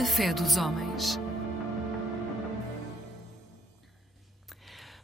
A fé dos homens.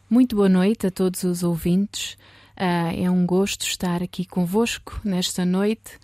Muito boa noite a todos os ouvintes. Uh, é um gosto estar aqui convosco nesta noite.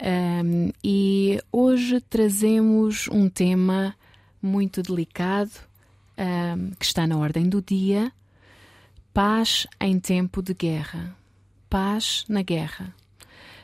Um, e hoje trazemos um tema muito delicado um, que está na ordem do dia: paz em tempo de guerra. Paz na guerra.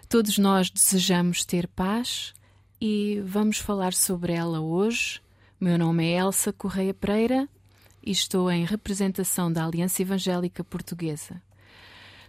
Todos nós desejamos ter paz e vamos falar sobre ela hoje. Meu nome é Elsa Correia Pereira e estou em representação da Aliança Evangélica Portuguesa.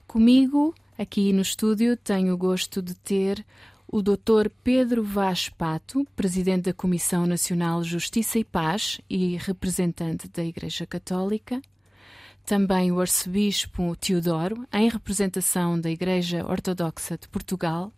Comigo, aqui no estúdio, tenho o gosto de ter o Dr. Pedro Vaz Pato, presidente da Comissão Nacional Justiça e Paz e representante da Igreja Católica. Também o Arcebispo Teodoro, em representação da Igreja Ortodoxa de Portugal.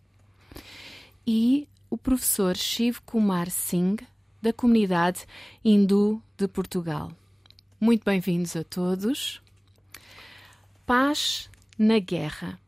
E o professor Shiv Kumar Singh, da comunidade hindu de Portugal. Muito bem-vindos a todos. Paz na guerra.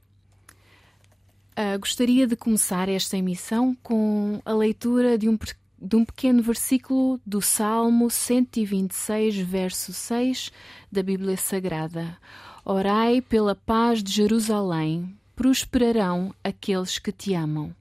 Uh, gostaria de começar esta emissão com a leitura de um, de um pequeno versículo do Salmo 126, verso 6 da Bíblia Sagrada. Orai pela paz de Jerusalém, prosperarão aqueles que te amam.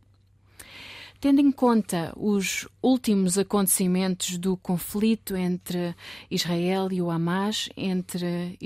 Tendo em conta os últimos acontecimentos do conflito entre Israel e o Hamas, entre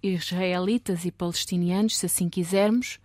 israelitas e palestinianos, se assim quisermos,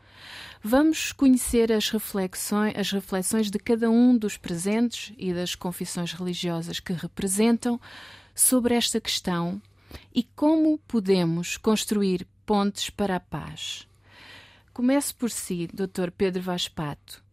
Vamos conhecer as reflexões, as reflexões de cada um dos presentes e das confissões religiosas que representam sobre esta questão e como podemos construir pontes para a paz. Comece por si, Dr. Pedro Vaz Pato.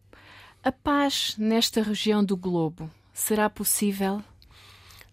A paz nesta região do globo será possível?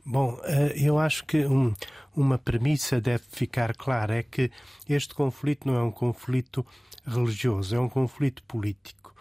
Bom, eh, eu acho que um, uma premissa deve ficar clara: é que este conflito não é um conflito religioso, é um conflito político.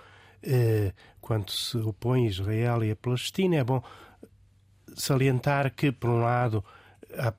Eh, quando se opõe Israel e a Palestina, é bom salientar que, por um lado, a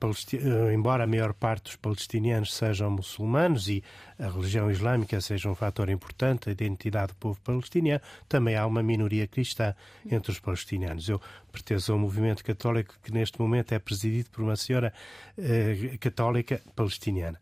embora a maior parte dos palestinianos sejam muçulmanos e a religião islâmica seja um fator importante, a identidade do povo palestiniano, também há uma minoria cristã entre os palestinianos. Eu pertenço ao movimento católico que neste momento é presidido por uma senhora eh, católica palestiniana.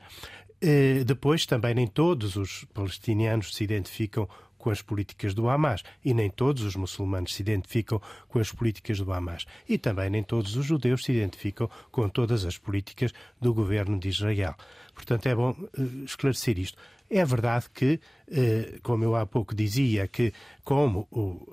Eh, depois, também nem todos os palestinianos se identificam com as políticas do Hamas e nem todos os muçulmanos se identificam com as políticas do Hamas e também nem todos os judeus se identificam com todas as políticas do governo de Israel. Portanto, é bom uh, esclarecer isto. É verdade que, uh, como eu há pouco dizia, que como o,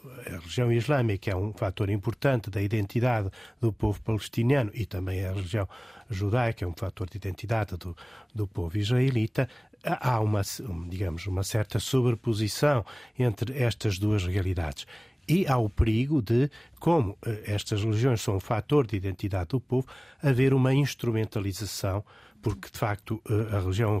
a religião islâmica é um fator importante da identidade do povo palestiniano e também a religião judaica é um fator de identidade do, do povo israelita, há uma, digamos, uma certa sobreposição entre estas duas realidades. E há o perigo de, como eh, estas religiões são um fator de identidade do povo, haver uma instrumentalização, porque de facto eh, a religião é um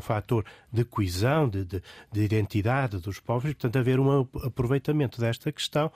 fator de coesão, de, de, de identidade dos povos, e portanto haver um aproveitamento desta questão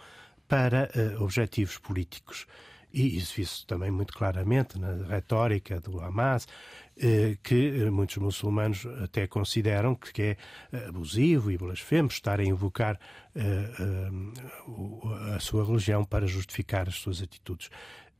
para uh, objetivos políticos. E isso viu-se também muito claramente na retórica do Hamas, eh, que muitos muçulmanos até consideram que é abusivo e blasfemo estar a invocar a sua religião para justificar as suas atitudes.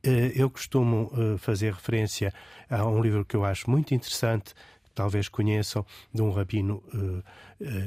Eu costumo fazer referência a um livro que eu acho muito interessante, talvez conheçam, de um rabino uh,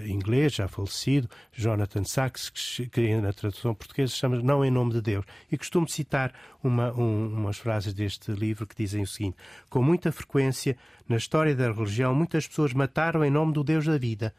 inglês, já falecido, Jonathan Sachs, que, que na tradução portuguesa se chama Não em Nome de Deus. E costumo citar uma, um, umas frases deste livro que dizem o seguinte: Com muita frequência, na história da religião, muitas pessoas mataram em nome do Deus da vida,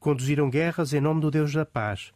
conduziram guerras em nome do Deus da paz,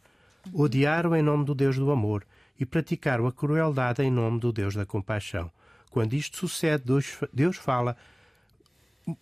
odiaram em nome do Deus do amor e praticaram a crueldade em nome do Deus da compaixão. Quando isto sucede, Deus, fala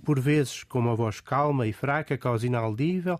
por vezes com uma voz calma e fraca, quase inaudível,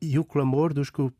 e, o clamor dos que, uh,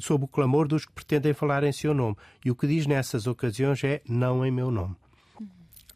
sob o clamor dos que pretendem falar em seu nome. E o que diz nessas ocasiões é não em meu nome.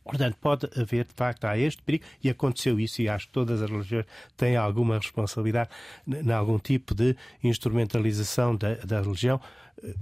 Portanto, pode haver, de facto, há este perigo, e aconteceu isso, e acho que todas as religiões têm alguma responsabilidade em algum tipo de instrumentalização da, da religião, eh,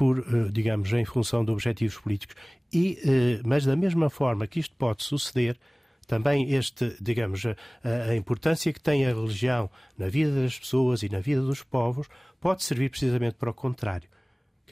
por, digamos, em função de objetivos políticos. E, mas da mesma forma que isto pode suceder, também este, digamos, a, importância que tem a religião na vida das pessoas e na vida dos povos pode servir precisamente para o contrário.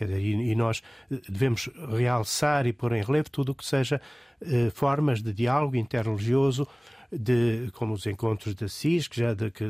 E, nós devemos realçar e pôr em relevo tudo o que seja eh, formas de diálogo interreligioso de, como os encontros de Assis, que já de, que,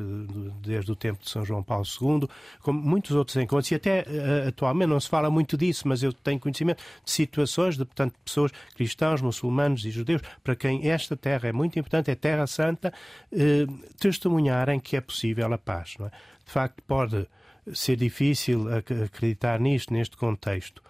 desde o tempo de São João Paulo II, como muitos outros encontros, e até uh, atualmente não se fala muito disso, mas eu tenho conhecimento de situações de, portanto, pessoas cristãos, muçulmanos e judeus, para quem esta terra é muito importante, é terra santa, uh, testemunharem que é possível a paz. É? De facto, pode ser difícil acreditar nisto, neste contexto.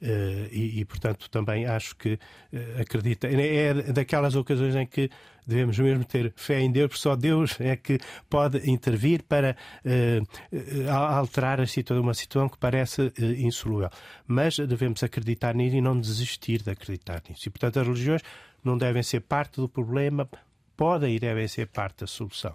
Uh, e, e, portanto, também acho que uh, acredita. É daquelas ocasiões em que devemos mesmo ter fé em Deus, porque só Deus é que pode intervir para uh, alterar a situação, uma situação que parece insolúvel. Mas devemos acreditar nisso e não desistir de acreditar nisso. E, portanto, as religiões não devem ser parte do problema, podem e devem ser parte da solução.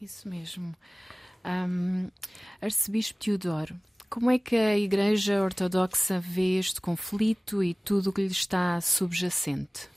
Isso mesmo. Um, Arcebispo Teodoro, como é que a Igreja Ortodoxa vê este conflito e tudo o que lhe está subjacente?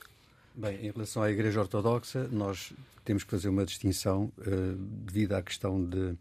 Bem, em relação à Igreja Ortodoxa, nós temos que fazer uma distinção uh, devido à questão de,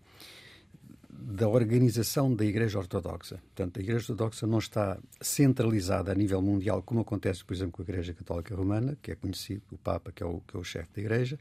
da organização da Igreja Ortodoxa. Portanto, a Igreja Ortodoxa não está centralizada a nível mundial, como acontece, por exemplo, com a Igreja Católica Romana, que é conhecido, o Papa, que é o, que é o chefe da Igreja.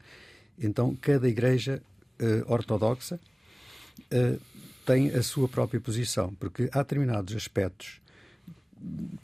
Então, cada Igreja uh, Ortodoxa uh, tem a sua própria posição, porque há determinados aspectos,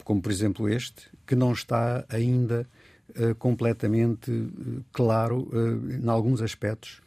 como por exemplo este, que não está ainda uh, completamente uh, claro uh, em alguns aspectos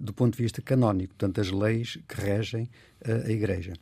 do ponto de vista canónico, portanto, as leis que regem a Igreja.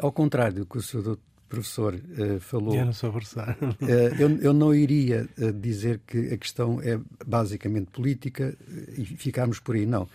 ao contrário do que o Sr. professor falou. Eu não sou professor. eu, eu não iria dizer que a questão é basicamente política e ficarmos por aí, não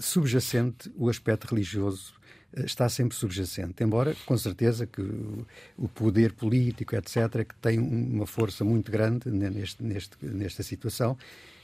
subjacente, o aspecto religioso eh, está sempre subjacente, embora com certeza que o poder político, etc., que tem uma força muito grande neste, neste, nesta situação,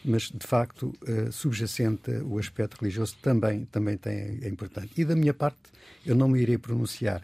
mas de facto eh, subjacente o aspecto religioso também, também tem, é importante. E da minha parte, eu não me irei pronunciar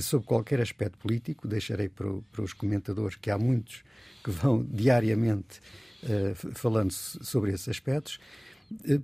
sobre qualquer aspecto político, deixarei para, para os comentadores, que há muitos que vão diariamente uh, falando sobre esses aspectos.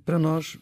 Para nós,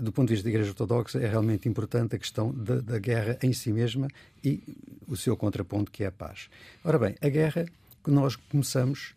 do ponto de vista da Igreja Ortodoxa, é realmente importante a questão da, da, guerra em si mesma e o seu contraponto, que é a paz. Ora bem, a guerra que nós começamos,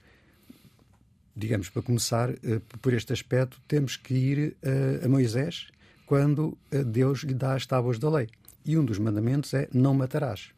digamos, para começar uh, por este aspecto, temos que ir uh, a Moisés quando uh, Deus lhe dá as tábuas da lei. E um dos mandamentos é não matarás.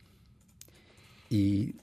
E,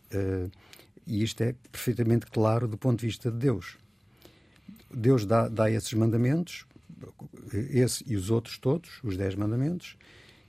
e isto é perfeitamente claro do ponto de vista de Deus. Deus dá, dá esses mandamentos, esse e os outros todos, os Dez Mandamentos,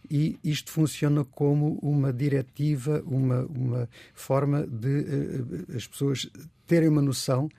e isto funciona como uma diretiva, uma, uma forma de uh, as pessoas terem uma noção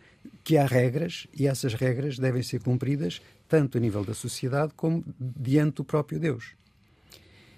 que há regras e essas regras devem ser cumpridas tanto a nível da sociedade como diante do próprio Deus.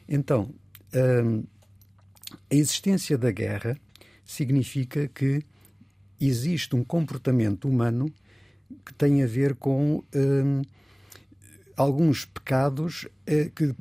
Então, um, a existência da guerra significa que existe um comportamento humano que tem a ver com um, alguns pecados eh, que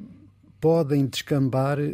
podem descambar eh,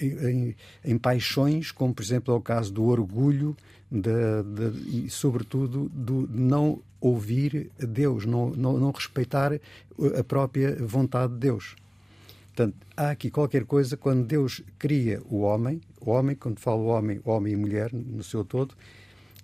em, em, paixões, como por exemplo é o caso do orgulho de, de, e, sobretudo, do não ouvir Deus, não, não, não respeitar a própria vontade de Deus. Portanto, há aqui qualquer coisa quando Deus cria o homem, o homem, quando falo homem, homem e mulher no seu todo,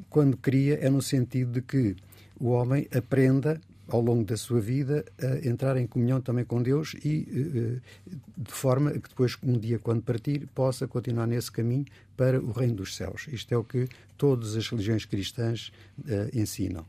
quando cria é no sentido de que o homem aprenda ao longo da sua vida a entrar em comunhão também com Deus e eh, eh, de forma que depois um dia quando partir possa continuar nesse caminho para o reino dos céus. Isto é o que todas as religiões cristãs uh, ensinam.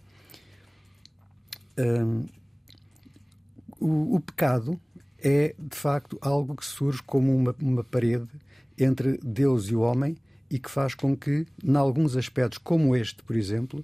O, o, pecado é de facto algo que surge como uma, uma parede entre Deus e o homem e que faz com que, em alguns aspectos, como este, por exemplo,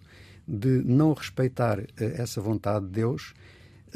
de não respeitar uh, essa vontade de Deus,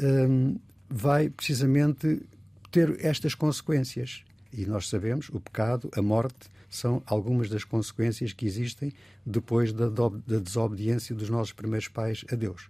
um, vai precisamente ter estas consequências. E nós sabemos, o pecado, a morte, são algumas das consequências que existem depois da, da desobediência dos nossos primeiros pais a Deus.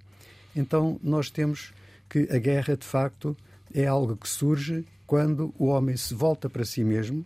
Então, nós temos que a guerra, de facto, é algo que surge quando o homem se volta para si mesmo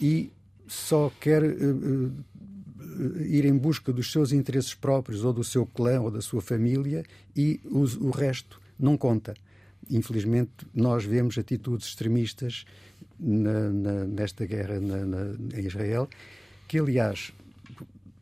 e só quer uh, eh, ir em busca dos seus interesses próprios ou do seu clã ou da sua família e o, o resto não conta. Infelizmente, nós vemos atitudes extremistas na, na, nesta guerra na, em Israel, que aliás,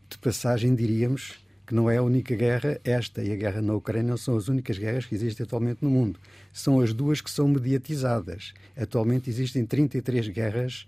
de passagem diríamos que não é a única guerra, esta e a guerra na Ucrânia não são as únicas guerras que existem atualmente no mundo. São as duas que são mediatizadas. Atualmente existem 33 guerras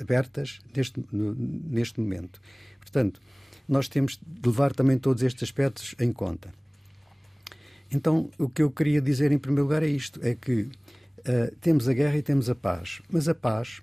abertas neste, neste momento. Portanto, nós temos de levar também todos estes aspectos em conta. Então, o que eu queria dizer em primeiro lugar é isto: é que uh, temos a guerra e temos a paz, mas a paz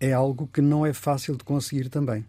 é algo que não é fácil de conseguir também.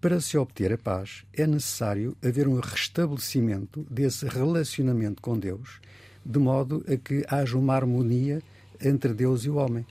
Para se obter a paz, é necessário haver um restabelecimento desse relacionamento com Deus, de modo a que haja uma harmonia entre Deus e o homem,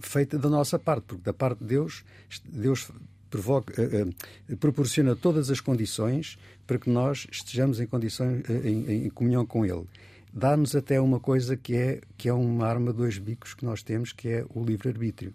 feita da nossa parte, porque da parte de Deus, Deus provoca, uh, uh, proporciona todas as condições para que nós estejamos em condições uh, em, em, comunhão com Ele. Dá-nos até uma coisa que é que é uma arma dois bicos que nós temos, que é o livre arbítrio.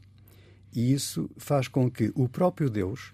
E isso faz com que o próprio Deus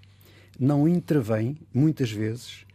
não intervém, muitas vezes,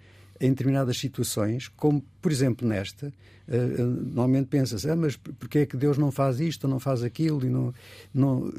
em determinadas situações, como, por exemplo, nesta. Uh, normalmente pensa-se, ah, mas porquê é que Deus não faz isto não faz aquilo? E não, não...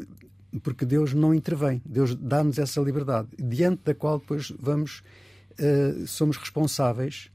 Porque Deus não intervém. Deus dá-nos essa liberdade, diante da qual depois vamos, uh, somos responsáveis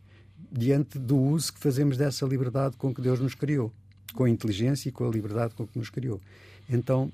diante do uso que fazemos dessa liberdade com que Deus nos criou, com a inteligência e com a liberdade com que nos criou. Então,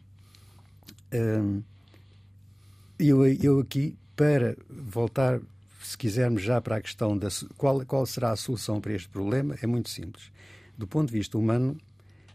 eu, eu aqui para voltar, se quisermos já para a questão da qual, qual será a solução para este problema, é muito simples. Do ponto de vista humano,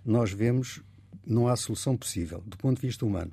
nós vemos não há solução possível, do ponto de vista humano.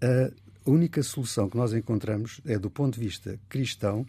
A única solução que nós encontramos é do ponto de vista cristão,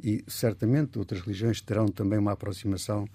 e certamente outras religiões terão também uma aproximação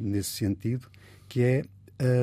nesse sentido, que é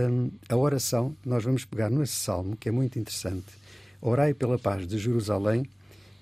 hum, a oração. Nós vamos pegar nesse salmo, que é muito interessante, Orai pela paz de Jerusalém,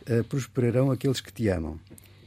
uh, prosperarão aqueles que te amam.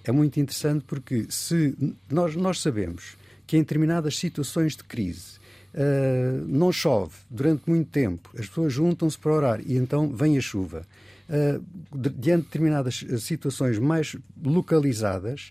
É muito interessante porque se nós, nós sabemos que em determinadas situações de crise uh, não chove durante muito tempo, as pessoas juntam-se para orar e então vem a chuva. Uh, diante de determinadas situações mais localizadas,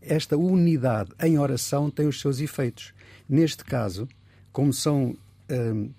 esta unidade em oração tem os seus efeitos. Neste caso, como são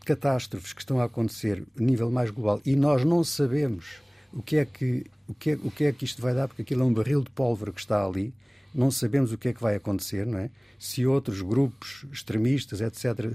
catástrofes que estão a acontecer a nível mais global e nós não sabemos o que é que o que é, o que é que isto vai dar, porque aquilo é um barril de pólvora que está ali, não sabemos o que é que vai acontecer, não é? Se outros grupos extremistas, etc.,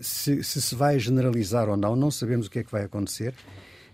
se, se, se vai generalizar ou não, não sabemos o que é que vai acontecer.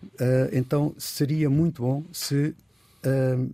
Uh, então seria muito bom se uh,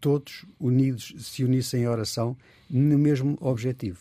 todos unidos se unissem em oração no mesmo objetivo.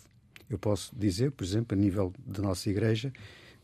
Eu posso dizer, por exemplo, a nível da nossa igreja,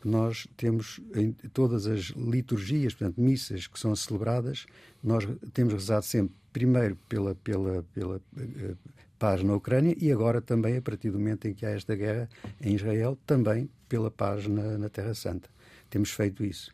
nós temos em todas as liturgias, portanto, missas que são celebradas, nós temos rezado sempre, primeiro, pela, pela, pela uh, paz na Ucrânia e agora também, a partir do momento em que há esta guerra em Israel, também pela paz na, na Terra Santa. Temos feito isso.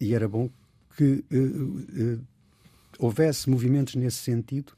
E era bom que uh, uh, houvesse movimentos nesse sentido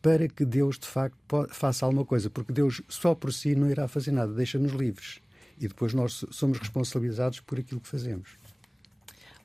para que Deus, de facto, faça alguma coisa, porque Deus só por si não irá fazer nada, deixa-nos livres. E depois nós somos responsabilizados por aquilo que fazemos.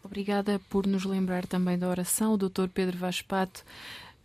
Obrigada por nos lembrar também da oração. O Dr. Pedro Vaspato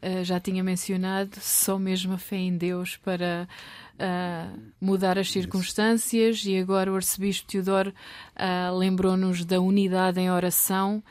uh, já tinha mencionado só mesmo a fé em Deus para uh, mudar as circunstâncias Isso. e agora o Arcebispo Teodoro uh, lembrou-nos da unidade em oração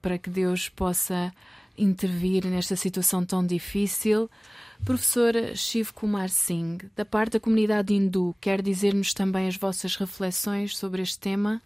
para que Deus possa intervir nesta situação tão difícil. Professor Shiv Kumar Singh, da parte da comunidade hindu, quer dizer-nos também as vossas reflexões sobre este tema?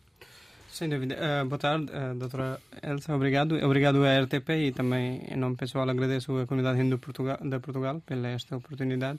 Sem dúvida. Uh, boa tarde, uh, doutora Elsa. Obrigado. Obrigado à RTP e também, em nome pessoal, agradeço à comunidade hindu Portugal, da Portugal pela esta oportunidade.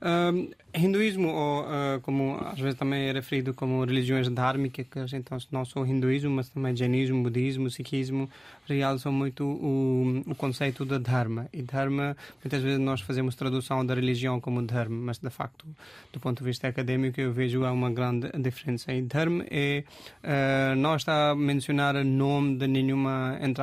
Uh, hinduísmo, ou uh, como às vezes também é referido como religiões dhármicas, então não só o hinduísmo, mas também jainismo, budismo, sikhismo, realçam muito o, o conceito de dharma. E dharma, muitas vezes nós fazemos tradução da religião como dharma, mas de facto, do ponto de vista acadêmico, eu vejo há uma grande diferença. E dharma é, uh, não está a mencionar o nome de nenhuma, entre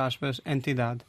aspas, entidade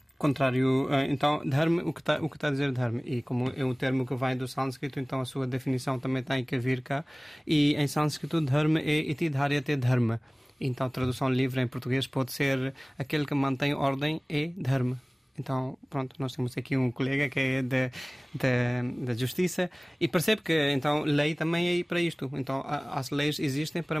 contrário. Eh, então, dharma, o que está está a dizer dharma, e como é um termo que vem do sânscrito, então a sua definição também tem que vir cá. E em sânscrito, dharma é iti dharyate dharma. Então, tradução livre em português pode ser aquele que mantém ordem é dharma. Então, pronto, nós temos aqui um colega que é da, da, Justiça e percebe que, então, lei também é para isto. Então, a, as leis existem para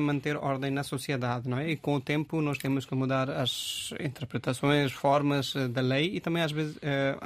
manter ordem na sociedade, não é? E com o tempo nós temos que mudar as interpretações, formas eh, da lei e também, às vezes, eh,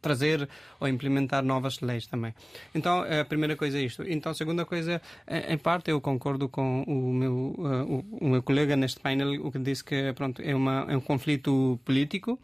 trazer ou implementar novas leis também. Então, a primeira coisa é isto. Então, a segunda coisa, em parte, eu concordo com o meu, o, o meu colega neste painel, o que disse que, pronto, é, uma, é um conflito político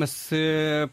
mas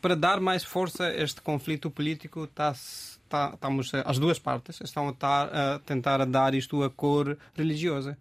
para dar mais força a este conflito político, está, está, estamos, as duas partes estão a, tar, a tentar dar isto a cor religiosa.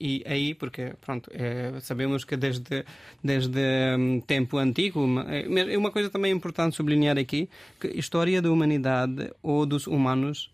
E aí, porque pronto, é, sabemos que desde, desde um, tempo antigo, é uma coisa também importante sublinhar aqui, que a história da humanidade ou dos humanos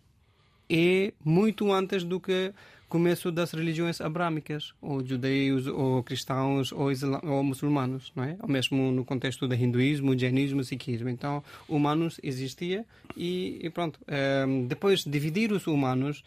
é muito antes do que começo das religiões abrâmicas, ou judeus, ou cristãos, ou, ou muçulmanos, não é? Ou mesmo no contexto do hinduísmo, jainismo, sikhismo. Então, humanos existia e, e pronto. Um, ehm, depois, dividir os humanos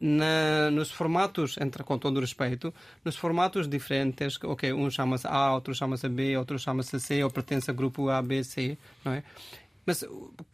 na, nos formatos, entre, com todo respeito, nos formatos diferentes, ok, um chama-se A, outro chama-se B, outro chama-se C, ou pertence a grupo A, B, C, não é? Mas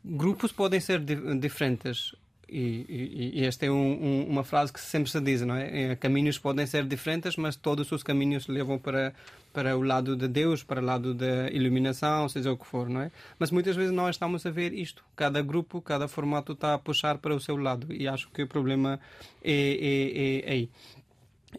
grupos podem ser diferentes e, e, esta é um, um, uma frase que sempre se diz, não é? é? Caminhos podem ser diferentes, mas todos os caminhos levam para para o lado de Deus, para o lado da iluminação, seja o que for, não é? Mas muitas vezes nós estamos a ver isto. Cada grupo, cada formato está a puxar para o seu lado e acho que o problema é, é, é aí.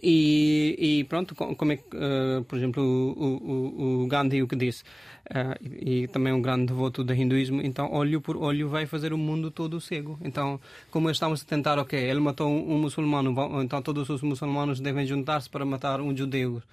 E, e, pronto, como é que, uh, por exemplo, o, o, o, Gandhi o que disse, uh, e, e, também um grande devoto do hinduísmo, então olho por olho vai fazer o mundo todo cego. Então, como estamos a tentar, ok, ele matou um, um muçulmano, então todos os muçulmanos devem juntar-se para matar um judeu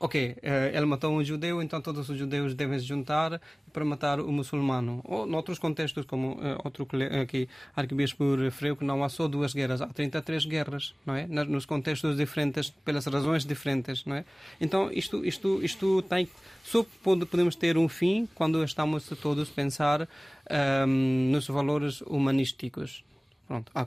ok, eh, ele matou um judeu, então todos os judeus devem se juntar para matar o muçulmano. Ou noutros contextos, como uh, outro aqui, arcebispo referiu, que não há só duas guerras, há 33 guerras, não é? Nos contextos diferentes, pelas razões diferentes, não é? Então, isto, isto, isto tem... Só podemos ter um fim quando estamos todos a pensar um, ehm, nos valores humanísticos, Pronto, há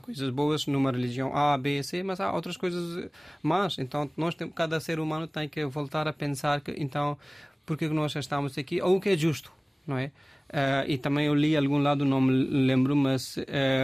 coisas boas numa religião A, B, C, mas há outras coisas más. Então, nós temos, cada ser humano tem que voltar a pensar que, então, por que nós estamos aqui? Ou o que é justo, não é? Uh, e também eu li algum lado, não me lembro, mas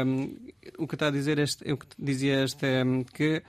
um, o que está a dizer este, o que dizia este, um, que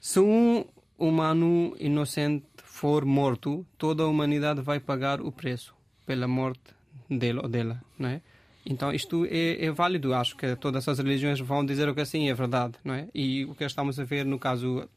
se um humano inocente for morto, toda a humanidade vai pagar o preço pela morte dele ou dela, não é? Então isto é, é, válido, acho que todas as religiões vão dizer o que assim é verdade, não é? E o que estamos a ver no caso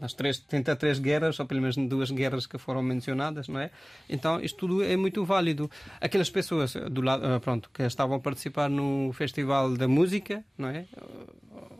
nas três, 33 guerras, ou pelo menos duas guerras que foram mencionadas, não é? Então isto tudo é muito válido. Aquelas pessoas do lado, ah, pronto, que estavam a participar no festival da música, não é?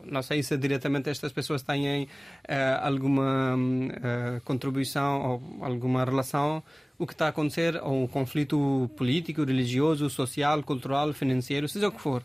Não sei se diretamente estas pessoas têm uh, alguma uh, contribuição ou alguma relação o que está a acontecer, ou um conflito político, religioso, social, cultural, financeiro, seja o que for.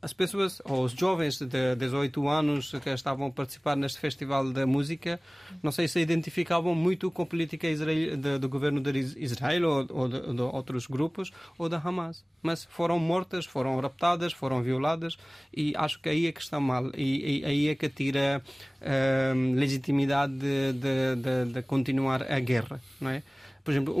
As pessoas, ou os jovens de 18 anos que estavam a participar neste festival da música, não sei se identificavam muito com a política israel, de, do governo de Israel ou, ou de, de, outros grupos, ou da Hamas. Mas foram mortas, foram raptadas, foram violadas, e acho que aí é que está mal. E, e aí é que tira uh, legitimidade de, de, de continuar a guerra, não é? Por exemplo,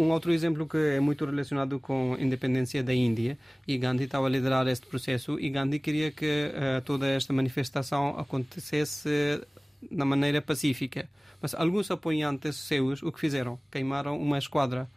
um outro exemplo que é muito relacionado com a independência da Índia, e Gandhi estava a liderar este processo, e Gandhi queria que uh, toda esta manifestação acontecesse na maneira pacífica. Mas alguns apoiantes seus, o que fizeram? Queimaram uma esquadra.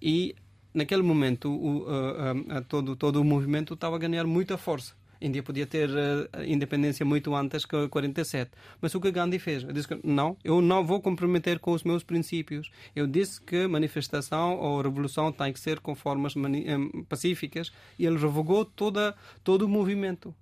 E naquele momento, o, uh, uh, todo, todo o movimento estava a ganhar muita força. A Índia podia ter uh, independência muito antes que 47. Mas o que Gandhi fez? Ele disse que não, eu não vou comprometer com os meus princípios. Eu disse que manifestação ou revolução tem que ser com formas eh, pacíficas e ele revogou toda, todo o movimento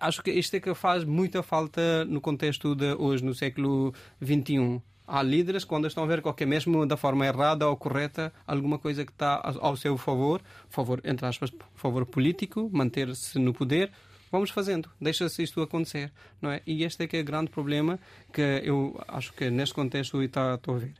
acho que isto é que faz muita falta no contexto de hoje, no século XXI há líderes quando estão a ver qualquer mesmo da forma errada ou correta alguma coisa que está ao seu favor, favor entre aspas, favor político, manter-se no poder, vamos fazendo, deixa-se isto acontecer, não é? E este é que é o grande problema que eu acho que neste contexto está, estou a ver.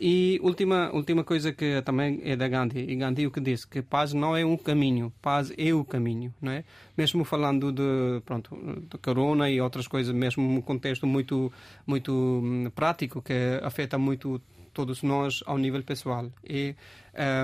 E última, última coisa que também é da Gandhi, e Gandhi o que disse, que paz não é um caminho, paz é o caminho, não é? Mesmo falando de, pronto, de corona e outras coisas, mesmo um contexto muito, muito hum, prático que afeta muito todos nós ao nível pessoal, e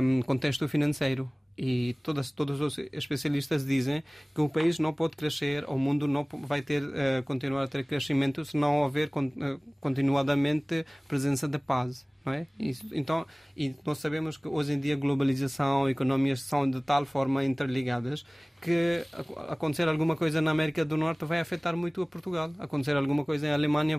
um, contexto financeiro. E todas, todos os especialistas dizem que o país não pode crescer, o mundo não vai ter uh, continuar a ter crescimento se não houver con uh, continuadamente presença de paz. Não é? Isso, então, e nós sabemos que hoje em dia globalização, economias são de tal forma interligadas que acontecer alguma coisa na América do Norte vai afetar muito a Portugal, acontecer alguma coisa em Alemanha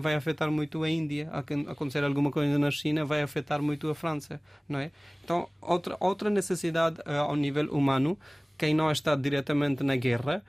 vai afetar muito a Índia, acontecer alguma coisa na China vai afetar muito a França, não é? Então, outra outra necessidade uh, ao nível humano, quem não está diretamente na guerra,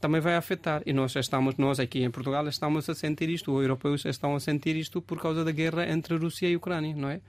também vai afetar. E nós estamos, nós aqui em Portugal, estamos a sentir isto, os europeus estão a sentir isto por causa da guerra entre a Rússia e a Ucrânia, não é?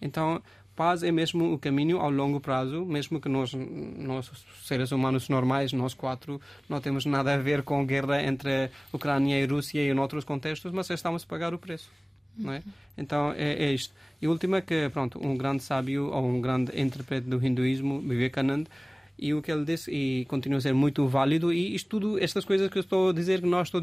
Então, paz é mesmo o caminho ao longo prazo, mesmo que nós, nós seres humanos normais, nós quatro, não temos nada a ver com a guerra entre a Ucrânia e a Rússia e em outros contextos, mas estamos a pagar o preço. Não é? Então é, é isto. E última que, pronto, um grande sábio ou um grande intérprete do hinduísmo, Vivekananda, e o que ele disse e continua a ser muito válido e isto tudo, estas coisas que eu estou a dizer que nós estou a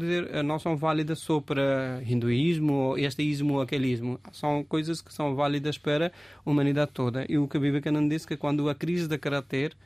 dizer eh, não são válidas só para hinduísmo ou este ismo ou aquele ismo são coisas que são válidas para a humanidade toda. E o que a Vivekananda disse que quando há crise de caráter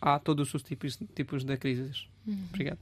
há todos os tipos, tipos de crises. Uhum. obrigado.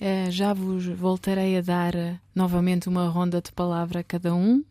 É, já vos voltarei a dar eh, novamente uma ronda de palavra a cada um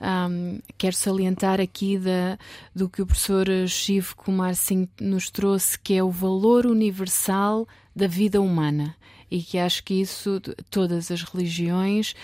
um, quero salientar aqui da, do que o professor Shiv Kumar Singh nos trouxe, que é o valor universal da vida humana e que acho que isso todas as religiões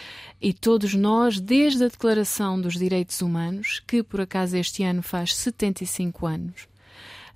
e todos nós, desde a Declaração dos Direitos Humanos, que por acaso este ano faz 75 anos,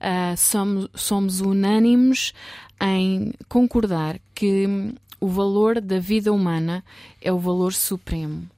uh, somos, somos unânimes em concordar que o valor da vida humana é o valor supremo.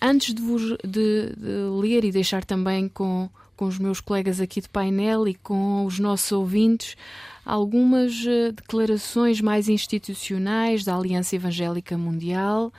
Antes de, vos, de, de, ler e deixar também com, com os meus colegas aqui de painel e com os nossos ouvintes algumas uh, declarações mais institucionais da Aliança Evangélica Mundial.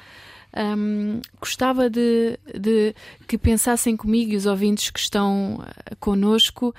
Um, gostava de, de, que pensassem comigo e os ouvintes que estão uh, conosco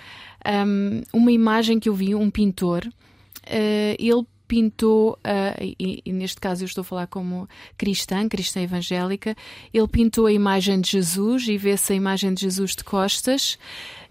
um, uma imagem que eu vi, um pintor. Uh, ele pintou, uh, e, e, neste caso eu estou a falar como cristã, cristã evangélica, ele pintou a imagem de Jesus e vê-se a imagem de Jesus de costas,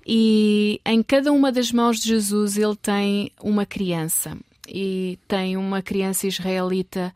e em cada uma das mãos de Jesus ele tem uma criança, e tem uma criança israelita.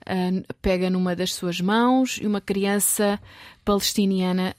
Uh, pega numa das suas mãos e uma criança palestiniana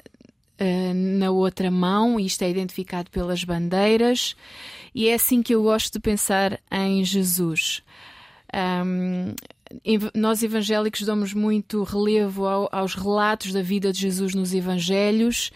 uh, na outra mão, isto é identificado pelas bandeiras, e é assim que eu gosto de pensar em Jesus. Um, nós evangélicos damos muito relevo ao, aos relatos da vida de Jesus nos Evangelhos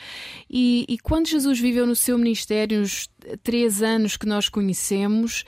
e, e, quando Jesus viveu no seu ministério, nos três anos que nós conhecemos,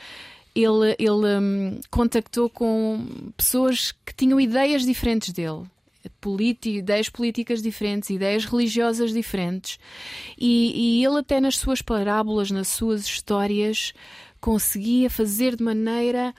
ele, ele um, contactou com pessoas que tinham ideias diferentes dele. Ideias políticas diferentes, ideias religiosas diferentes, e, e ele, até nas suas parábolas, nas suas histórias, conseguia fazer de maneira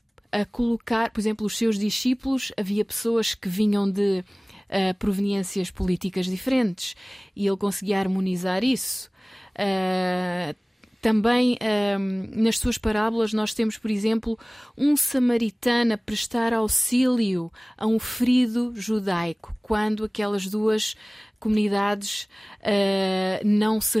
a colocar, por exemplo, os seus discípulos, havia pessoas que vinham de uh, proveniências políticas diferentes e ele conseguia harmonizar isso. Uh, também um, nas suas parábolas nós temos, por exemplo, um samaritano a prestar auxílio a um ferido judaico, quando aquelas duas comunidades uh, não se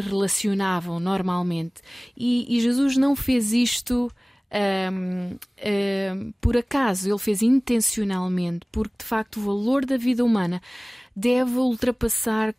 relacionavam normalmente. E, e Jesus não fez isto um, um, por acaso, ele fez intencionalmente, porque de facto o valor da vida humana deve ultrapassar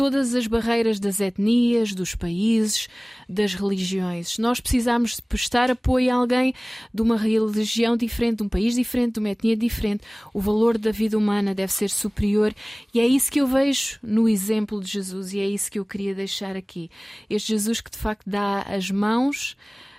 todas as barreiras das etnias, dos países, das religiões. Nós precisamos de prestar apoio a alguém de uma religião diferente, de um país diferente, de uma etnia diferente. O valor da vida humana deve ser superior e é isso que eu vejo no exemplo de Jesus e é isso que eu queria deixar aqui. Este Jesus que de facto dá as mãos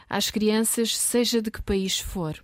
às crianças, seja de que país for.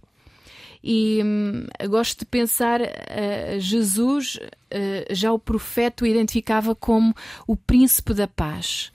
E hum, gosto de pensar, uh, Jesus, uh, já o profeta o identificava como o príncipe da paz.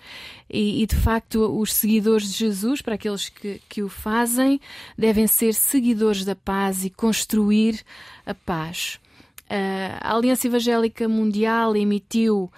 E, e, de facto, os seguidores de Jesus, para aqueles que, que o fazem, devem ser seguidores da paz e construir a paz. Uh, a Aliança Evangélica Mundial emitiu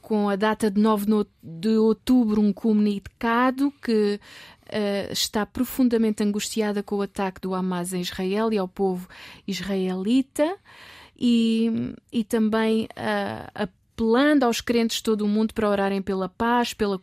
com a data de 9 de outubro um comunicado que uh, está profundamente angustiada com o ataque do Hamas em Israel e ao povo israelita e, e também uh, apelando aos crentes de todo o mundo para orarem pela paz, pela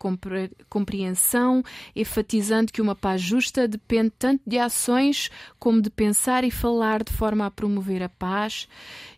compreensão, enfatizando que uma paz justa depende tanto de ações como de pensar e falar de forma a promover a paz.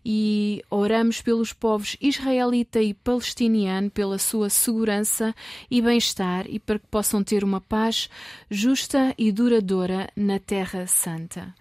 E oramos pelos povos israelita e palestiniano, pela sua segurança e bem-estar e para que possam ter uma paz justa e duradoura na Terra Santa.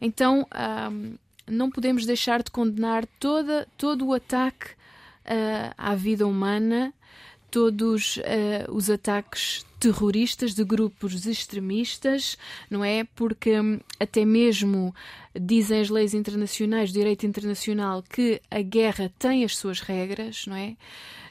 Então, não podemos deixar de condenar toda, todo o ataque uh, à vida humana, todos uh, os ataques terroristas de grupos extremistas, não é? Porque um, até mesmo dizem as leis internacionais, o direito internacional, que a guerra tem as suas regras, não é?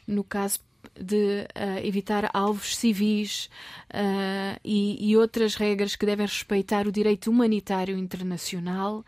No caso de uh, evitar alvos civis uh, e, e, outras regras que devem respeitar o direito humanitário internacional.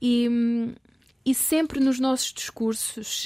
E, hum, e sempre nos nossos discursos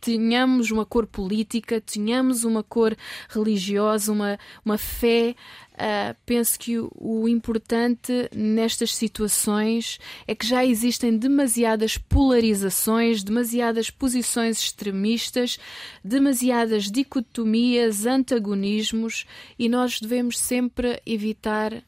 tenhamos uma cor política, tenhamos uma cor religiosa, uma, uma fé. Uh, penso que o, o, importante nestas situações é que já existem demasiadas polarizações, demasiadas posições extremistas, demasiadas dicotomias, antagonismos e nós devemos sempre evitar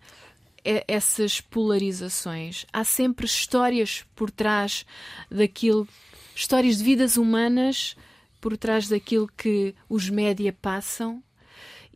essas polarizações. Há sempre histórias por trás daquilo, histórias de vidas humanas por trás daquilo que os média passam.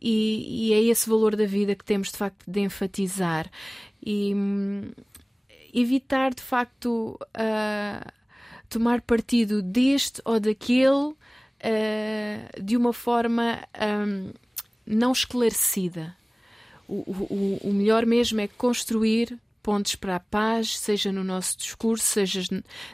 E, e é esse valor da vida que temos de facto de enfatizar e hum, evitar de facto uh, tomar partido deste ou daquele uh, de uma forma um, não esclarecida o, o, melhor mesmo é construir pontos para a paz, seja no nosso discurso, seja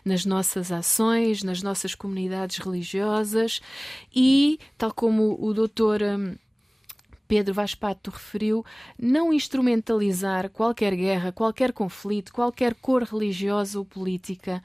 nas nossas ações, nas nossas comunidades religiosas e, tal como o doutor hum, Pedro Vaspato referiu, não instrumentalizar qualquer guerra, qualquer conflito, qualquer cor religiosa ou política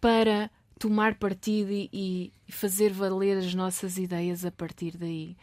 para tomar partido e fazer valer as nossas ideias a partir daí.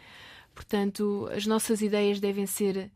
Portanto, as nossas ideias devem ser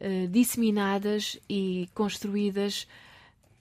uh, disseminadas e construídas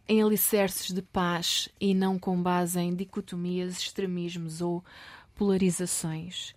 em alicerces de paz e não com base em dicotomias, extremismos ou polarizações.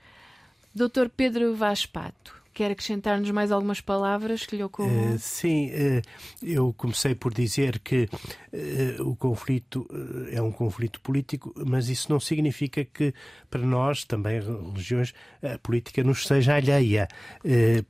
Dr. Pedro Vaz Pato, Quer acrescentar-nos mais algumas palavras que lhe ocorram? Uh, sim, uh, eu comecei por dizer que uh, o conflito é um conflito político, mas isso não significa que para nós, também religiões, a política nos seja alheia,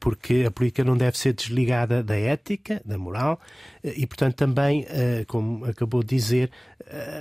porque a política não deve ser desligada da ética, da moral, e portanto também, como acabou de dizer,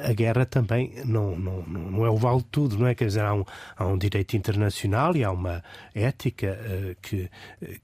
a guerra também não, não, não é o vale tudo, não é? Quer dizer, há um, há um direito internacional e há uma ética que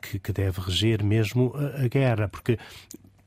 que, que deve reger mesmo a guerra, porque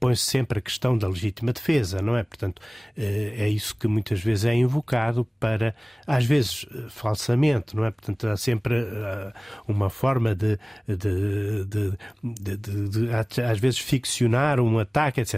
põe-se sempre a questão da legítima defesa, não é? Portanto, eh, é isso que muitas vezes é invocado para, às vezes eh, falsamente, não é? Portanto, há sempre eh, uma forma de, de, de, de às vezes, ficcionar um ataque, etc.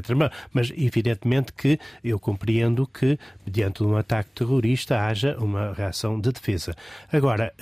Mas, evidentemente, que eu compreendo que, diante de um ataque terrorista, haja uma reação de defesa. Agora,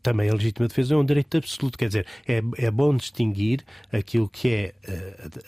também a legítima defesa é um direito absoluto, quer dizer, é, é bom distinguir aquilo que é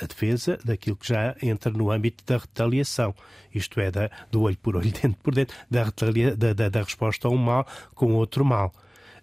a defesa defesa daquilo que já entra no âmbito da retaliação, isto é, da, do olho por olho, dente por dente, da, da, da, da resposta a um mal com outro mal.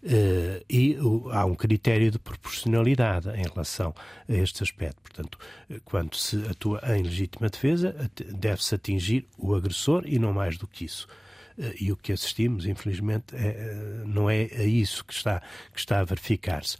Uh, e uh, há um critério de proporcionalidade em relação a este aspecto. Portanto, eh, quando se atua em legítima defesa, deve-se atingir o agressor e não mais do que isso. Uh, e o que assistimos, infelizmente, é, não é a isso que está, que está a verificar-se.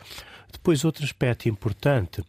Depois, outro aspecto importante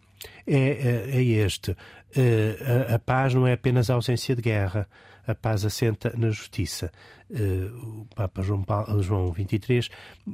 é, é, é este. Eh, a, a paz não é apenas a ausência de guerra a paz assenta na justiça. Eh, o Papa João, Paulo, João XXIII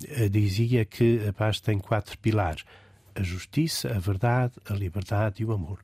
eh, dizia que a paz tem quatro pilares: a justiça, a verdade, a liberdade e o amor.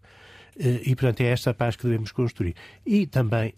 E, portanto, é esta paz que devemos construir. E também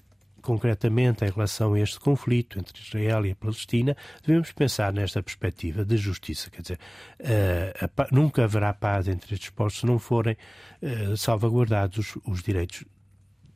concretamente em relação a este conflito entre Israel e a Palestina, devemos pensar nesta perspectiva de justiça. Quer dizer, uh, nunca haverá paz entre estes povos se não forem uh, salvaguardados os, os direitos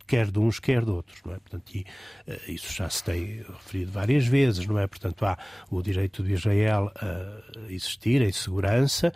quer de uns, quer de outros, não é? Portanto, e, uh, isso já se tem referido várias vezes, não é? Portanto, há o direito de Israel a existir em segurança,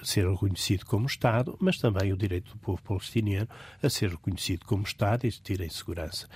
a ser reconhecido como Estado, mas também o direito do povo palestiniano a ser reconhecido como Estado e existir em segurança.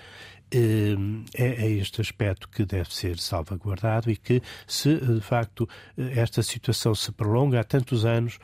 Ehm, é, é, este aspecto que deve ser salvaguardado e que, se de facto esta situação se prolonga há tantos anos,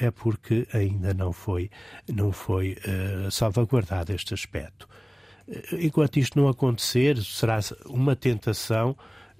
é porque ainda não foi, não foi salvaguardado este aspecto. Enquanto isto não acontecer, será uma tentação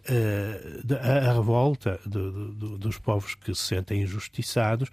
a, revolta do, do, dos povos que se sentem injustiçados,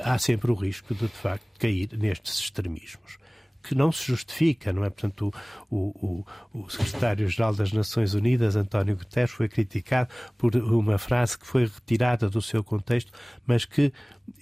há sempre o risco de, de facto, cair nestes extremismos que não se justifica, não é? Portanto, o, o, o secretário-geral das Nações Unidas, António Guterres, foi criticado por uma frase que foi retirada do seu contexto, mas que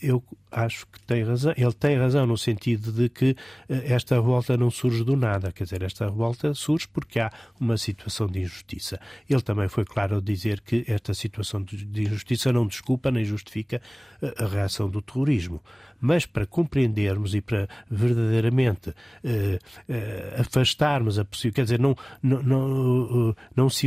eu acho que tem razão. Ele tem razão no sentido de que eh, esta revolta não surge do nada. Quer dizer, esta revolta surge porque há uma situação de injustiça. Ele também foi claro ao dizer que esta situação de injustiça não desculpa nem justifica eh, a reação do terrorismo. Mas para compreendermos e para verdadeiramente eh, eh, afastarmos a possível, quer dizer, não, não, não, não se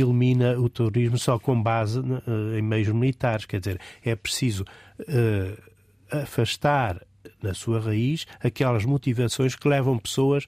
elimina o terrorismo só com base em meios militares. Quer dizer, é preciso afastar na sua raiz aquelas motivações que levam pessoas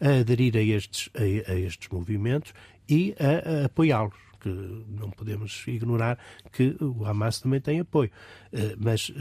a aderir a estes, a, a estes movimentos e a, a apoiá-los. Que não podemos ignorar que o Hamas também tem apoio, uh, mas uh,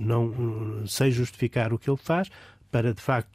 não sem justificar o que ele faz para de facto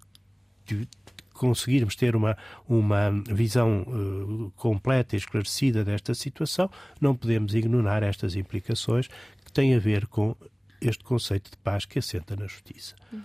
conseguirmos ter uma, uma visão uh, completa e esclarecida desta situação, não podemos ignorar estas implicações que têm a ver com este conceito de paz que assenta na justiça. Uhum.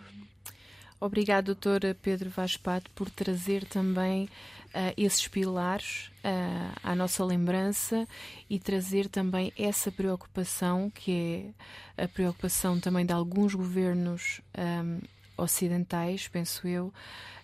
Obrigado, doutor Pedro Vaz Pato, por trazer também uh, esses pilares uh, à nossa lembrança e trazer também essa preocupação, que é a preocupação também de alguns governos um, ocidentais, penso eu,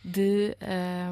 de,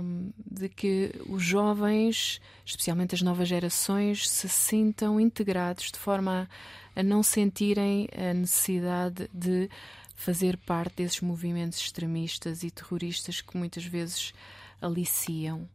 um, de que os jovens, especialmente as novas gerações, se sintam integrados de forma a a não sentirem a necessidade de fazer parte desses movimentos extremistas e terroristas que muitas vezes aliciam.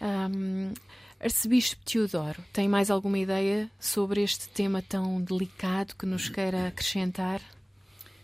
Um, Arcebispo Teodoro, tem mais alguma ideia sobre este tema tão delicado que nos queira acrescentar?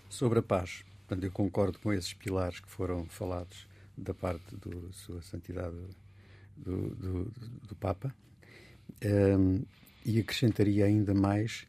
Sobre a paz. Portanto, eu concordo com esses pilares que foram falados da parte da Sua Santidade do, do, do Papa. Um, e acrescentaria ainda mais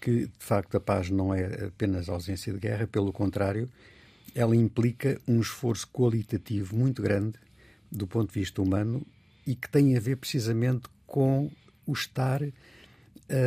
que, de facto, a paz não é apenas ausência de guerra, pelo contrário, ela implica um esforço qualitativo muito grande do ponto de vista humano e que tem a ver precisamente com o estar uh,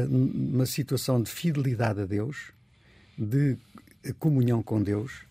numa situação de fidelidade a Deus, de comunhão com Deus,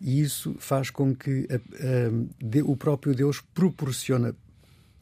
e isso faz com que de, o próprio Deus proporciona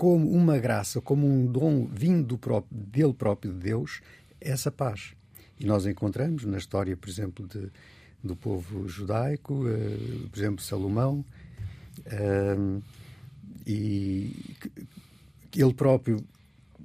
como uma graça, como um dom vindo do próprio, dele próprio de Deus, essa paz. E nós encontramos na história, por exemplo, de, do povo judaico, uh, por exemplo, Salomão, uh, e ele próprio,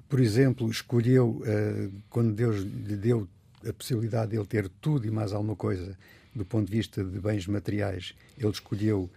por exemplo, escolheu, uh, quando Deus lhe deu a possibilidade de ele ter tudo e mais alguma coisa do ponto de vista de bens materiais, ele escolheu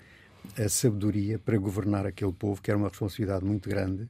a sabedoria para governar aquele povo, que era uma responsabilidade muito grande,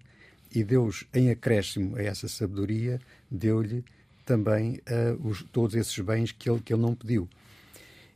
e Deus, em acréscimo a essa sabedoria, deu-lhe também uh, os, todos esses bens que ele, que ele não pediu.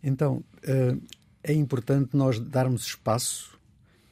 Então, uh, é importante nós darmos espaço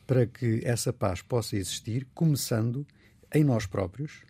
para que essa paz possa existir, começando em nós próprios,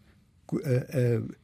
uh,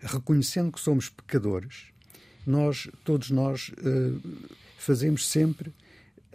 reconhecendo que somos pecadores. Nós, todos nós, fazemos sempre,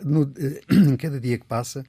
no, em cada dia que passa,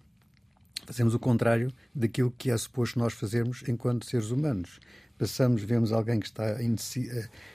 fazemos o contrário daquilo que é suposto nós fazermos enquanto seres humanos. Passamos, vemos alguém que está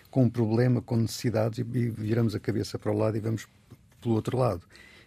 com um problema, com necessidades, e, e viramos a cabeça para o lado e vamos pelo outro lado.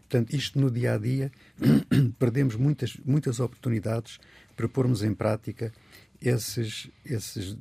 Portanto, isto no dia a dia, perdemos muitas, muitas oportunidades para pormos em prática esses, esses,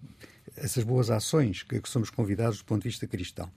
essas boas ações que, que somos convidados do ponto de vista cristão.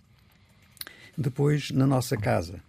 Depois, na nossa casa,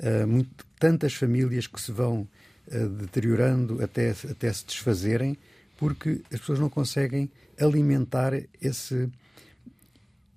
uh, muito, tantas famílias que se vão uh, deteriorando até, até se desfazerem porque as pessoas não conseguem alimentar esse,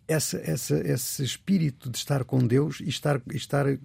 essa, essa, esse espírito de estar com Deus e estar, estar uh,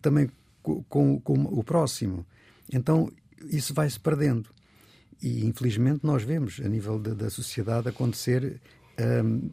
também com, com, o próximo. Então, isso vai-se perdendo. E, infelizmente, nós vemos, a nível da, da sociedade, acontecer um,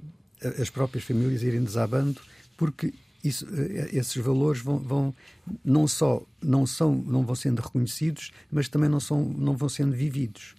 as próprias famílias irem desabando, porque isso, eh, esses valores vão, vão, não só não são não vão sendo reconhecidos, mas também não são não vão sendo vividos.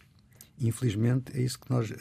Infelizmente, é isso que nós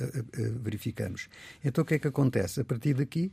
verificamos. Então, o que é que acontece? A partir daqui,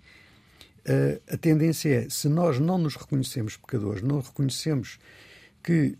a tendência é, se nós não nos reconhecemos pecadores, não reconhecemos que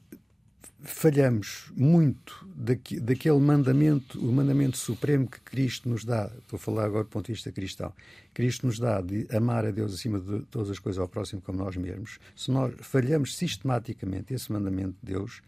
falhamos muito daqui, daquele mandamento, o mandamento supremo que Cristo nos dá, estou a falar agora do ponto de vista cristão, Cristo nos dá de amar a Deus acima de todas as coisas ao próximo como nós mesmos, se nós falhamos sistematicamente esse mandamento de Deus,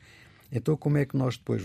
então como é que nós depois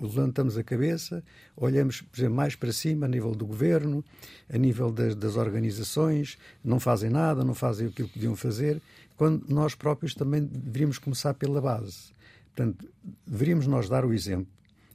levantamos a cabeça, olhamos, por exemplo, mais para cima, a nível do governo, a nível das, das organizações, não fazem nada, não fazem aquilo que deviam fazer, quando nós próprios também deveríamos começar pela base Portanto, deveríamos nós dar o exemplo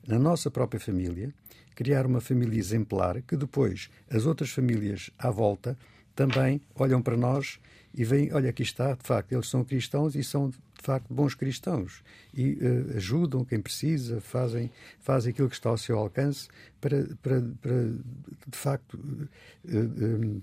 na nossa própria família, criar uma família exemplar, que depois as outras famílias à volta também olham para nós e veem, olha, aqui está, de facto, eles são cristãos e são, de facto, bons cristãos. E uh, ajudam quem precisa, fazem, fazem aquilo que está ao seu alcance para, para, para de facto, uh,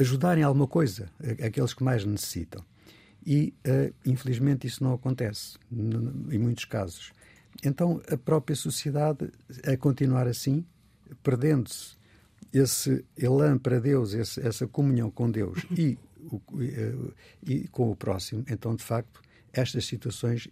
ajudarem alguma coisa aqueles que mais necessitam. E, uh, infelizmente, isso não acontece em muitos casos. Então, a própria sociedade, a continuar assim, perdendo-se esse elan para Deus, esse, essa comunhão com Deus e, o, e, eh, e com o próximo, então, de facto, estas situações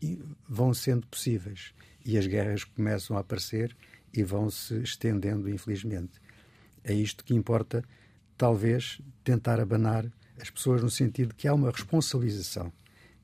vão sendo possíveis e as guerras começam a aparecer e vão se estendendo, infelizmente. É isto que importa, talvez, tentar abanar as pessoas no sentido de que há uma responsabilização,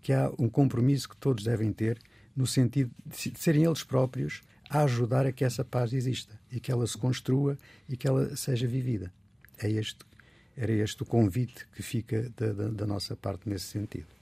que há um compromisso que todos devem ter no sentido de serem eles próprios a ajudar a que essa paz exista e que ela se construa e que ela seja vivida. É este, era este o convite que fica da, da, da nossa parte nesse sentido.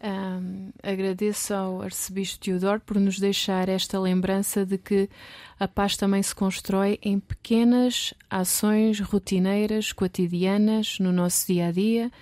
Um, agradeço ao Arcebispo Teodoro por nos deixar esta lembrança de que a paz também se constrói em pequenas ações rotineiras, cotidianas, no nosso dia a dia,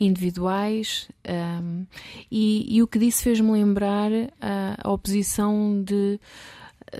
individuais. Um, e, e, o que disse fez-me lembrar a, a oposição de,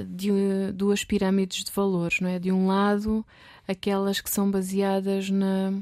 de duas pirâmides de valores, não é? De um lado, aquelas que são baseadas na,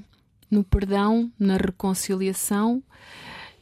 no perdão, na reconciliação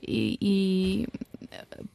e, e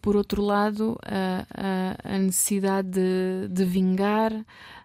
por outro lado, a, a, a necessidade de, de vingar,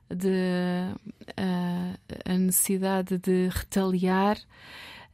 de, a, a, necessidade de retaliar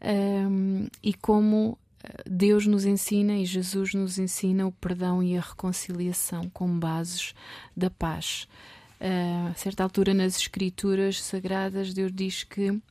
um, e como Deus nos ensina e Jesus nos ensina o perdão e a reconciliação como bases da paz. Uh, a certa altura nas Escrituras Sagradas, Deus diz que uh,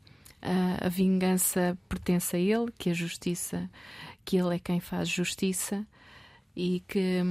a vingança pertence a Ele, que a justiça que Ele é quem faz justiça e que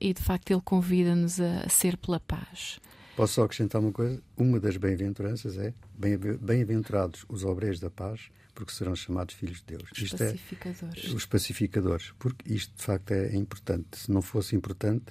e de facto Ele convida-nos a, ser pela paz. Posso só acrescentar uma coisa? Uma das bem-aventuranças é bem-aventurados os obreiros da paz, porque serão chamados filhos de Deus. Os isto é pacificadores. É, os pacificadores, porque isto de facto é importante. Se não fosse importante,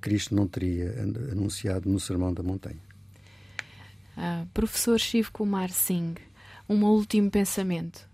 Cristo não teria anunciado no Sermão da Montanha. Uh, professor Shiv Kumar Singh, um último pensamento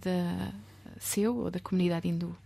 da, seu ou da comunidade hindu?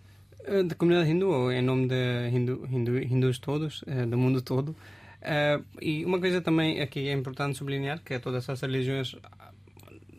Eh, da comunidade hindu, em nome de hindu, hindu, hindus todos, eh, do mundo todo. Uh, e uma coisa também aqui é importante sublinhar que todas as religiões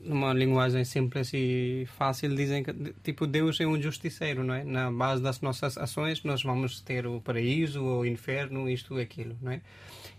numa linguagem simples e fácil dizem que tipo Deus é um justiceiro não é na base das nossas ações nós vamos ter o paraíso ou o inferno isto e aquilo não é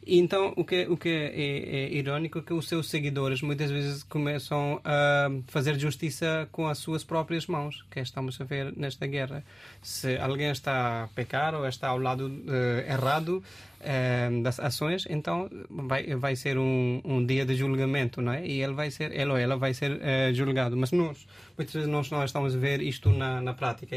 então, o que, o que é, é, é irónico é que os seus seguidores muitas vezes começam a fazer justiça com as suas próprias mãos, que estamos a ver nesta guerra. Se alguém está a pecar ou está ao lado uh, errado uh, das ações, então vai, vai ser um, um dia de julgamento, não é? E ele vai ser, ele ou ela vai ser uh, julgado. Mas nós, muitas vezes nós não estamos a ver isto na, na prática.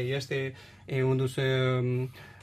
E este é, é um dos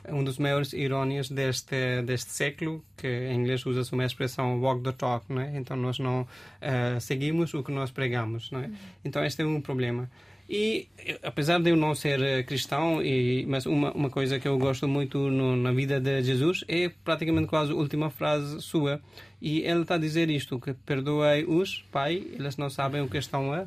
um dos maiores irónias deste, deste século, que em inglês usa-se uma expressão walk the talk, não é? Então nós não uh, seguimos o que nós pregamos, não é? Uhum. Então este é um problema. E apesar de eu não ser eh, cristão, e, mas uma, uma coisa que eu gosto muito no, na vida de Jesus é praticamente quase a última frase sua. E ele está a dizer isto: que perdoei-os, Pai, eles não sabem o que estão a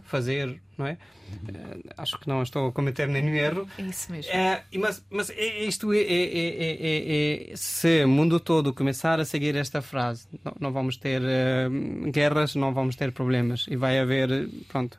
fazer não é? Uh, acho que não estou a cometer nenhum erro. É isso mesmo. Uh, mas, mas é, isto é, é, é, se o mundo todo começar a seguir esta frase, não, não vamos ter uh, guerras, não vamos ter problemas e vai haver, pronto,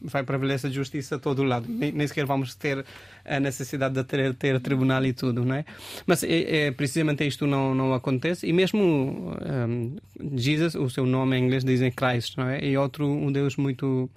vai prevalecer a justiça a todo lado. Nem, nem sequer vamos ter a necessidade de ter, ter tribunal e tudo, não é? Mas é, é precisamente isto não, não acontece. E mesmo um, Jesus, o seu nome em inglês dizem Christ, não é? E outro, um Deus muito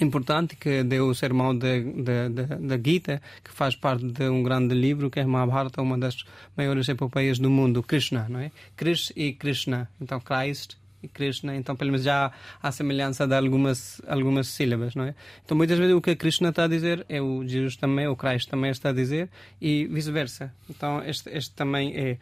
importante que deu o sermão da Gita, que faz parte de um grande livro que é Mahabharata, uma das maiores epopeias do mundo, Krishna, não é? Krish e Krishna. Então, Christ Krishna, então pelo menos já há semelhança de algumas, algumas sílabas, não é? Então muitas vezes o que Krishna está a dizer é o Jesus também, o Christ também está a dizer e vice-versa. Então este, este também é...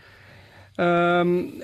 Um,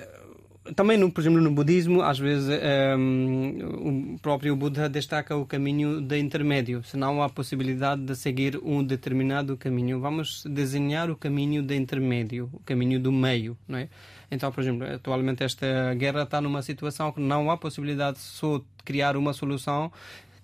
também, no, por exemplo, no budismo, às vezes um, o próprio Buda destaca o caminho de intermédio. Se não há possibilidade de seguir um determinado caminho, vamos desenhar o caminho de intermédio, o caminho do meio, não é? Então, por exemplo, atualmente esta guerra está numa situação que não há possibilidade de só criar uma solução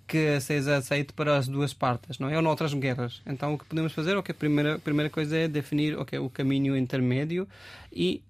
que seja aceite para as duas partes, não é? Ou noutras guerras. Então, o que podemos fazer, okay, a primeira, primeira coisa é definir okay, o caminho intermédio e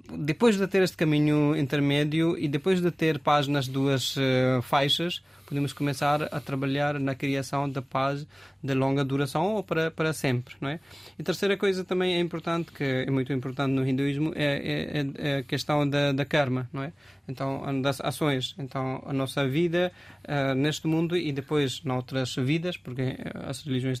depois de ter este caminho intermédio e depois de ter paz nas duas uh, faixas, podemos começar a trabalhar na criação da paz de longa duração ou para, para sempre, não é? E terceira coisa também é importante, que é muito importante no hinduísmo, é, é, é a questão da, da karma, não é? Então, das ações. Então, a nossa vida uh, neste mundo e depois noutras vidas, porque as religiões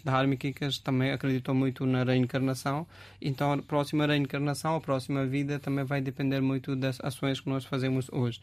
dhármicas também acreditam muito na reencarnação. Então, a próxima reencarnação, a próxima vida também vai depender muito das ações que nós fazemos hoje.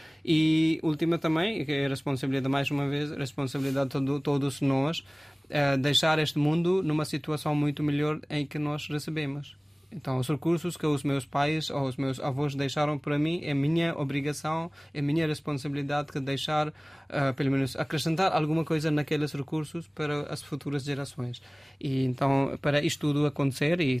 E última também, que é a responsabilidade, mais uma vez, responsabilidade de todos nós, é deixar este mundo numa situação muito melhor em que nós recebemos. Então, os recursos que os meus pais ou os meus avós deixaram para mim é minha obrigação, é minha responsabilidade de deixar, uh, pelo menos, acrescentar alguma coisa naqueles recursos para as futuras gerações. E então, para isto tudo acontecer, e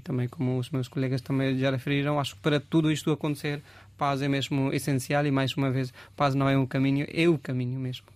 também como os meus colegas também já referiram, acho que para tudo isto acontecer, paz é mesmo essencial e, mais uma vez, paz não é um caminho, é o caminho mesmo.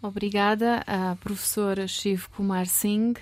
Obrigada à professora Shiv Kumar Singh.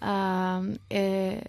Uh, é,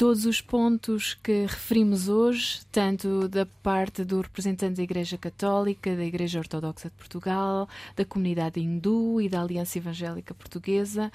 todos os pontos que referimos hoje, tanto da parte do representante da Igreja Católica, da Igreja Ortodoxa de Portugal, da comunidade hindu e da Aliança Evangélica Portuguesa,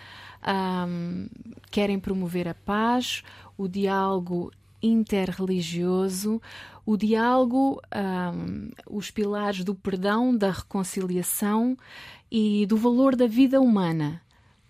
um, querem promover a paz, o diálogo interreligioso, o diálogo, um, os pilares do perdão, da reconciliação e do valor da vida humana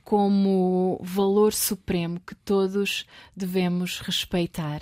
como valor supremo que todos devemos respeitar.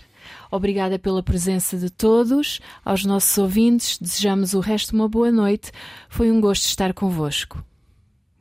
Obrigada pela presença de todos, aos nossos ouvintes, desejamos o resto uma boa noite. Foi um gosto estar convosco.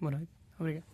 Boa noite. Obrigado.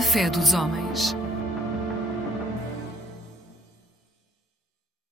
Fé dos homens.